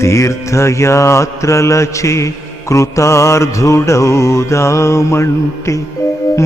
తీర్థయాత్రలచే కృతార్థుడౌదామంటే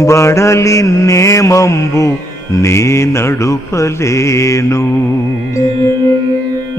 బడలి నేమంబు నే నడుపలేను.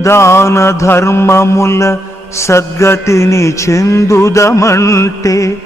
దాన ధర్మముల సద్గతిని చెందుదమంటే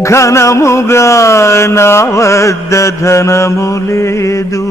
ఘనముగా నా వద్ద ధనము లేదు.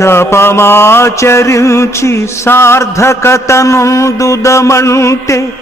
తపమాచరించి సార్థకతనుదుదమంటే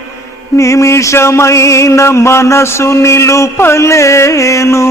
నిమిషమైన మనసు నిలుపలేను.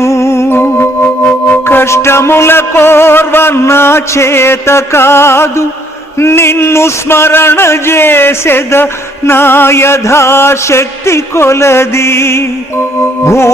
కష్టముల కోర్వ నా చేత కాదు నిన్ను స్మరణ చేసేద నా యథాశక్తి కొలది.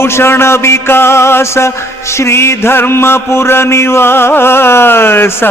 భూషణ వికాస శ్రీధర్మపుర నివాస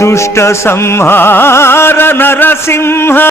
దుష్ట సంహార నరసింహ